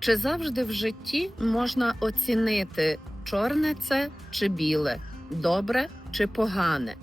Чи завжди в житті можна оцінити, чорне це чи біле, добре чи погане?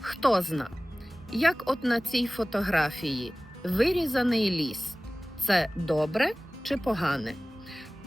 Хто зна? Як от на цій фотографії вирізаний ліс це добре чи погане?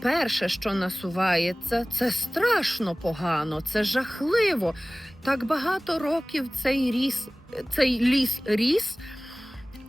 Перше, що насувається, це страшно погано, це жахливо. Так багато років цей ріс, цей ліс ріс,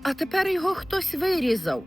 а тепер його хтось вирізав.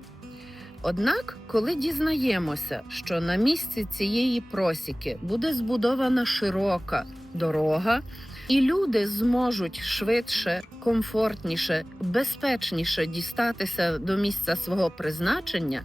Однак, коли дізнаємося, що на місці цієї просіки буде збудована широка дорога, і люди зможуть швидше, комфортніше, безпечніше дістатися до місця свого призначення,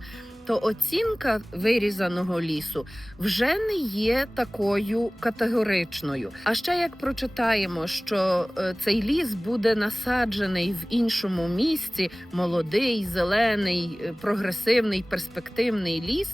то оцінка вирізаного лісу вже не є такою категоричною. А ще як прочитаємо, що е, цей ліс буде насаджений в іншому місці, молодий, зелений, е, прогресивний, перспективний ліс,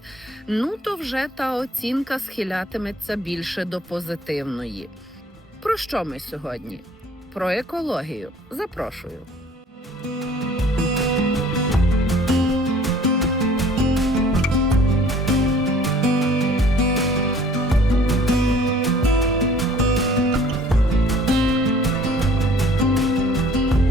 ну то вже та оцінка схилятиметься більше до позитивної. Про що ми сьогодні? Про екологію. Запрошую.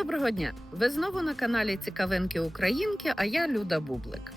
Доброго дня! Ви знову на каналі Цікавинки Українки, а я Люда Бублик.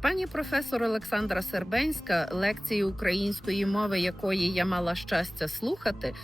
Пані професор Олександра Сербенська, лекції української мови, якої я мала щастя слухати,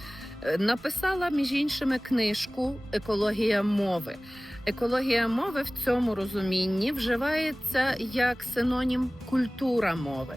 е, написала між іншими книжку Екологія мови. Екологія мови в цьому розумінні вживається як синонім культура мови.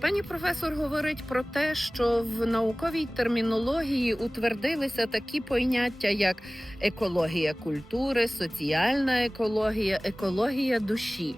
Пані професор говорить про те, що в науковій термінології утвердилися такі поняття, як екологія культури, соціальна екологія, екологія душі.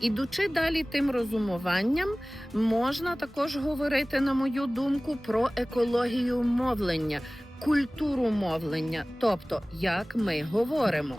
Ідучи далі тим розумуванням, можна також говорити, на мою думку, про екологію мовлення, культуру мовлення, тобто як ми говоримо.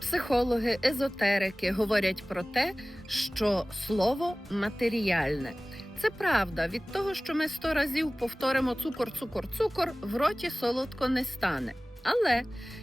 Психологи, езотерики говорять про те, що слово матеріальне. Це правда. Від того, що ми сто разів повторимо цукор, цукор, цукор, в роті солодко не стане. Але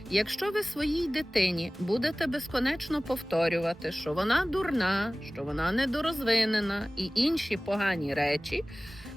якщо ви своїй дитині будете безконечно повторювати, що вона дурна, що вона недорозвинена і інші погані речі,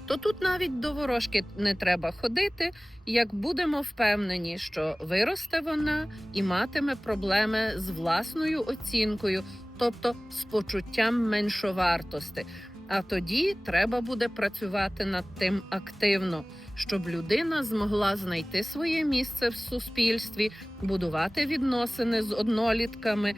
то тут навіть до ворожки не треба ходити, як будемо впевнені, що виросте вона і матиме проблеми з власною оцінкою, тобто з почуттям меншовартости. А тоді треба буде працювати над тим активно, щоб людина змогла знайти своє місце в суспільстві, будувати відносини з однолітками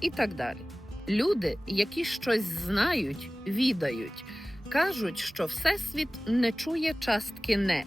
і так далі. Люди, які щось знають, відають, кажуть, що всесвіт не чує частки не.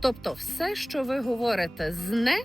Тобто, все, що ви говорите з не,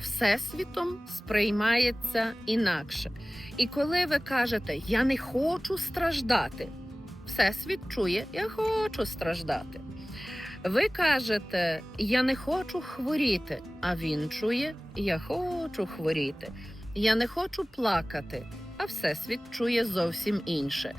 всесвітом сприймається інакше. І коли ви кажете Я не хочу страждати, всесвіт чує Я хочу страждати. Ви кажете Я не хочу хворіти, а він чує Я хочу хворіти. Я не хочу плакати, а всесвіт чує зовсім інше.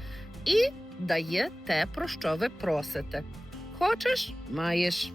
І дає те, про що ви просите. Хочеш, маєш.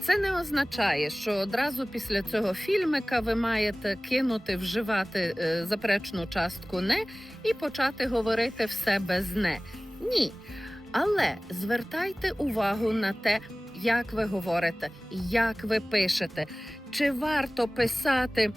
Це не означає, що одразу після цього фільмика ви маєте кинути вживати е, заперечну частку не і почати говорити все без не. Ні. Але звертайте увагу на те, як ви говорите, як ви пишете. Чи варто писати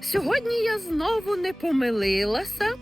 сьогодні я знову не помилилася?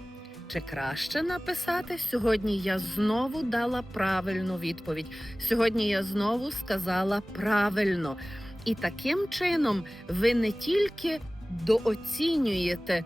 Чи краще написати сьогодні я знову дала правильну відповідь? Сьогодні я знову сказала правильно. І таким чином ви не тільки дооцінюєте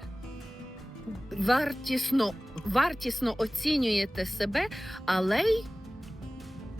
вартісно, вартісно оцінюєте себе, але й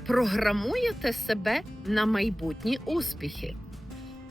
програмуєте себе на майбутні успіхи.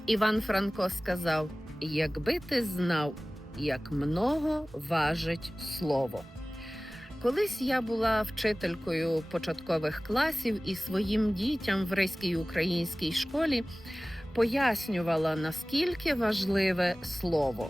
Іван Франко сказав: якби ти знав, як много важить слово. Колись я була вчителькою початкових класів і своїм дітям в Ризькій українській школі пояснювала, наскільки важливе слово.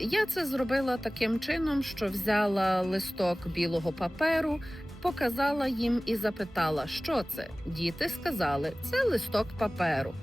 Я це зробила таким чином, що взяла листок білого паперу показала їм і запитала, що це. Діти сказали, це листок паперу.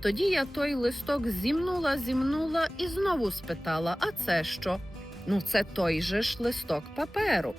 Тоді я той листок зімнула, зімнула і знову спитала: а це що? Ну, це той же ж листок паперу.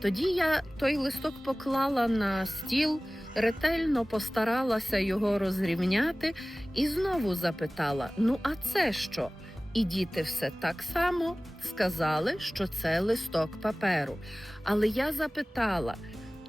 Тоді я той листок поклала на стіл, ретельно постаралася його розрівняти і знову запитала: Ну, а це що? І діти все так само сказали, що це листок паперу. Але я запитала,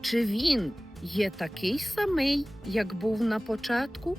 чи він є такий самий, як був на початку?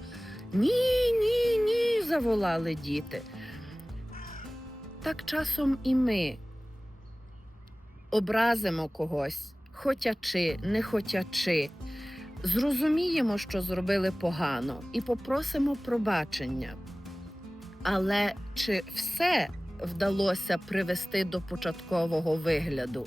Ні, ні, ні, заволали діти. Так часом і ми образимо когось, хотячи, не хотячи, зрозуміємо, що зробили погано, і попросимо пробачення. Але чи все вдалося привести до початкового вигляду?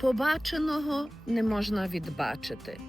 Побаченого не можна відбачити,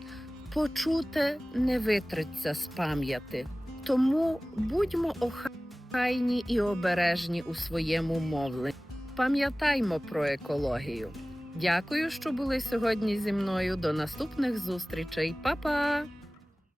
почуте не витриться з пам'яті. Тому будьмо охайні і обережні у своєму мовленні. Пам'ятаймо про екологію. Дякую, що були сьогодні зі мною. До наступних зустрічей. Па-па!